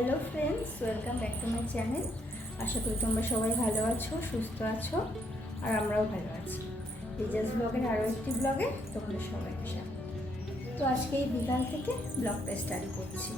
Hello friends, welcome back to my channel. আশা করি তোমরা সবাই ভালো আছো, সুস্থ আছো, আর আমরাও ভালো আছি। রিজার্স ব্লগের আরও একটি ব্লগে তোমাদের সবাইকে স্বাগত। তো আজকে এই বিকাল থেকে ব্লগটা স্টার্ট করছি।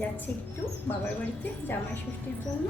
যাচ্ছি একটু বাবার বাড়িতে জামাই ষষ্ঠীর জন্য।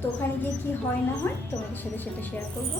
তো ওখানে গিয়ে কী হয় না হয় তোমাদের সাথে সেটা শেয়ার করব।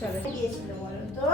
চলো। গিয়েছিল বলো তো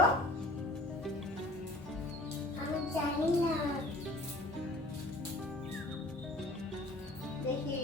দেখি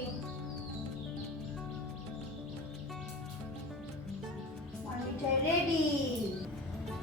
রেডি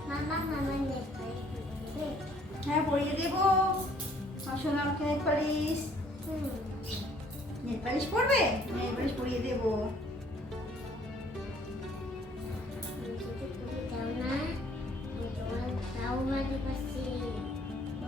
মামা মামা হ্যাঁ পরিয়ে দেবো। আসুন আমাকে নেল পালিশ। নেল পালিশ পরবে? নেল পালিশ পরিয়ে দেবো। না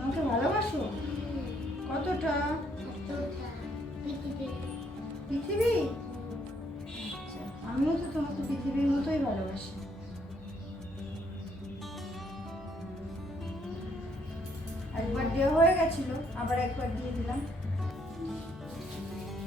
আমাকে ভালোবাসো? কতটা? পৃথিবী? আমিও তো তোমাকে পৃথিবীর মতোই ভালোবাসি। একবার দেওয়া হয়ে গেছিল, আবার একবার দিয়ে দিলাম।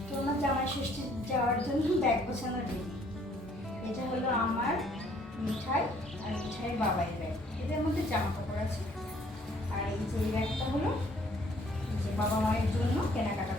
তোমার জামাই ষষ্ঠী যাওয়ার জন্য ব্যাগ গোছানো রেডি এটা হলো আমার মিঠাই আর মিঠাইয়ের বাবাই ব্যাগ। এদের মধ্যে জামা কাপড় আছে। আর এই যে ব্যাগটা হলো যে বাবা মায়ের জন্য কেনাকাটা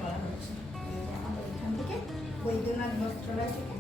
বৈদ্যনাথ বস্ত্রালয় থেকে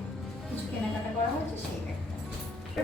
কিছু কেনাকাটা করা হয়েছে সেই ব্যাগটা এটা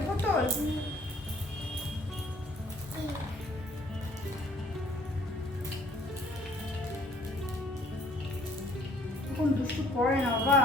এখন দুষ্টু করে না বাবা।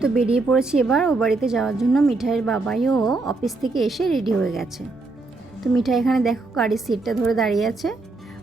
তো বেরিয়ে পড়েছি এবার। ও বাড়িতে যাওয়ার জন্য মিঠাইয়ের বাবাইও অফিস থেকে এসে রেডি হয়ে গেছে। তো মিঠাই এখানে দেখো গাড়ির সিটটা ধরে দাঁড়িয়ে আছে।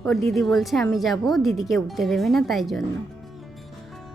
ওর দিদি বলছে, আমি যাব, দিদিকে উঠতে দেবে না তাই জন্য।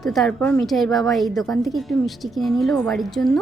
তো তারপর মিঠাইয়ের বাবা এই দোকান থেকে একটু মিষ্টি কিনে নিল ও বাড়ির জন্য।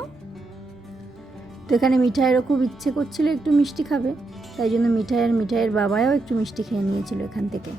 তো এখানে মিঠাইয়েরও খুব ইচ্ছে করছিল একটু মিষ্টি খাবে, তাই জন্য মিঠাই আর মিঠাইয়ের বাবাও একটু মিষ্টি খেয়ে নিয়েছিল এখান থেকে।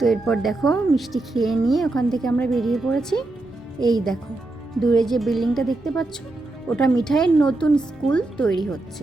তো এরপর দেখো মিষ্টি খেয়ে নিয়ে ওখান থেকে আমরা বেরিয়ে পড়েছি। এই দেখো, দূরে যে বিল্ডিংটা দেখতে পাচ্ছ, ওটা মিঠাইয়ের নতুন স্কুল তৈরি হচ্ছে।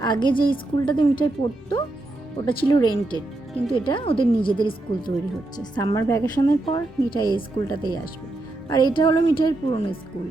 আগে যে স্কুলটাতে মিঠাই পড়তো, ওটা ছিল রেন্টেড কিন্তু এটা ওদের নিজেদের স্কুল তৈরি হচ্ছে। সামার ভ্যাকেশনের পর মিঠাই এই স্কুলটাতেই আসবে। আর এটা হলো মিঠাইয়ের পুরনো স্কুল।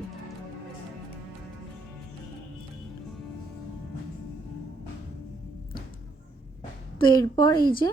তো এরপর এই যে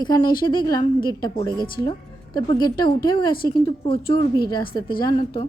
এখানে এসে দেখলাম গেটটা পড়ে গেছিল। তারপর গেটটা উঠেও গেছে, কিন্তু প্রচুর ভিড় রাস্তাতে, জানো তো।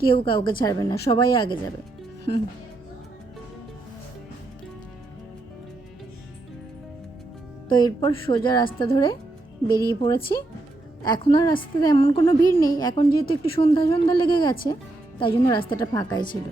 কেউ কাউকে ছাড়বে না, সবাই আগে যাবে। তো এরপর সোজা রাস্তা ধরে বেরিয়ে পড়েছি। এখন আর রাস্তাতে এমন কোনো ভিড় নেই। এখন যেহেতু একটু সন্ধ্যা সন্ধ্যা লেগে গেছে, তাই জন্য রাস্তাটা ফাঁকাই ছিল।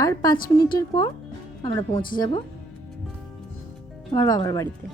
আর পাঁচ মিনিটের পর আমরা পৌঁছে যাব। আমার বাবার বাড়িতে।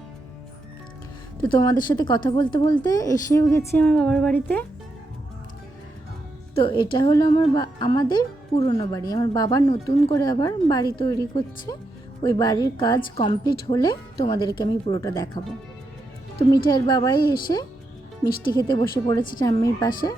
তো তোমাদের সাথে কথা বলতে বলতে এসেও গেছি আমার বাবার বাড়িতে। তো এটা হলো আমার আমাদের পুরনো বাড়ি। আমার বাবা নতুন করে আবার বাড়ি তৈরি করছে। ওই বাড়ির কাজ কমপ্লিট হলে তোমাদেরকে আমি পুরোটা দেখাবো। তো মিঠাইয়ের বাবাই এসে মিষ্টি খেতে বসে পড়েছে ঠাম্মির পাশে।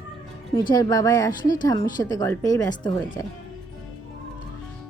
মিঠাইয়ের বাবাই আসলে ঠাম্মির সাথে গল্পেই ব্যস্ত হয়ে যায়।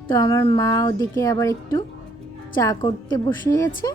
তো আমার মা ওদিকে আবার একটু চা করতে বসে গেছে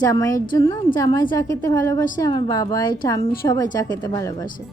জামাইয়ের জন্য জামাই চা খেতে ভালোবাসে, আমার বাবাই ঠাম্মি সবাই চা খেতে ভালোবাসে।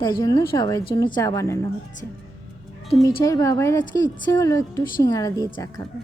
তাই জন্য সবার জন্য চা বানানো হচ্ছে। তো মিঠাইয়ের বাবাইয়ের আজকে ইচ্ছে হলো একটু সিঙ্গারা দিয়ে চা খাবে।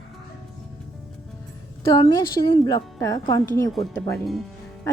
তো আমি আর সেদিন ব্লগটা কন্টিনিউ করতে পারিনি।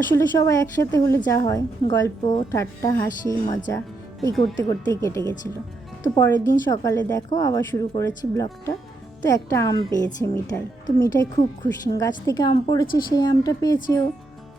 আসলে সবাই একসাথে হলে যা হয়, গল্প, ঠাট্টা, হাসি, মজা, এই করতে করতেই কেটে গেছিল। তো পরের দিন সকালে দেখো আবার শুরু করেছি ব্লগটা। তো একটা আম পেয়েছে মিঠাই। তো মিঠাই খুব খুশি। গাছ থেকে আম পড়েছে, সেই আমটা পেয়েছে ও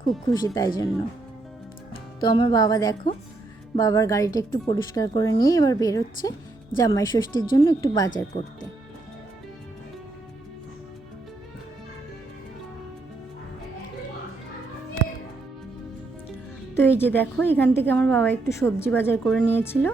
খুব খুশি তাই জন্য। তো আমার বাবা দেখো, বাবার গাড়িটা একটু পরিষ্কার করে নিয়ে এবার বেরোচ্ছে জামাই ষষ্ঠীর জন্য একটু বাজার করতে। তো এই যে দেখো, এখান থেকে আমার বাবা একটু সবজি বাজার করে নিয়েছিল,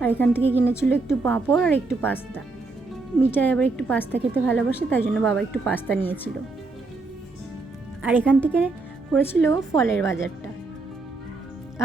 আর এখান থেকে কিনেছিল একটু পাঁপড় আর একটু পাস্তা। মিঠাই আবার একটু পাস্তা খেতে ভালোবাসে, তাই জন্য বাবা একটু পাস্তা নিয়েছিল। আর এখান থেকে করেছিল ফলের বাজারটা।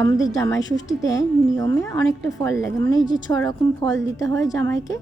আমাদের জামাই ষষ্ঠীতে নিয়মে অনেকটা ফল লাগে মানে এই যে ছ রকম ফল দিতে হয় জামাইকে,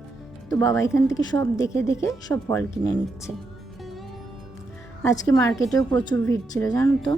তো বাবা এখান থেকে সব দেখে দেখে সব ফল কিনে নিচ্ছে। আজকে মার্কেটেও প্রচুর ভিড় ছিল, জানো তো।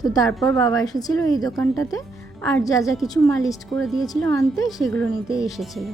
তো তারপর বাবা এসেছিল এই দোকানটাতে, আর যা যা কিছু মা লিস্ট করে দিয়েছিল আনতে, সেগুলো নিতে এসেছিল।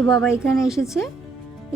তো বাবা এখানে এসেছে।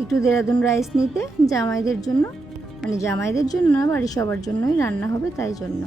একটু দেরাদুন রাইস নিতে, জামাইদের জন্য। মানে জামাইদের জন্য না, বাড়ির সবার জন্যই রান্না হবে তাই জন্য।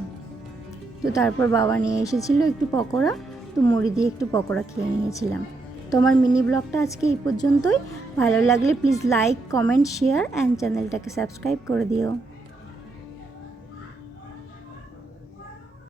তো তারপর বাবা নিয়ে এসেছিল একটু পকোড়া। তো মুড়ি দিয়ে একটু পকোড়া খেয়ে নিয়েছিলাম। তো আমার মিনি ব্লগটা আজকে এই পর্যন্তই। ভালো লাগলে please like comment share and চ্যানেলটাকে সাবস্ক্রাইব করে দিও।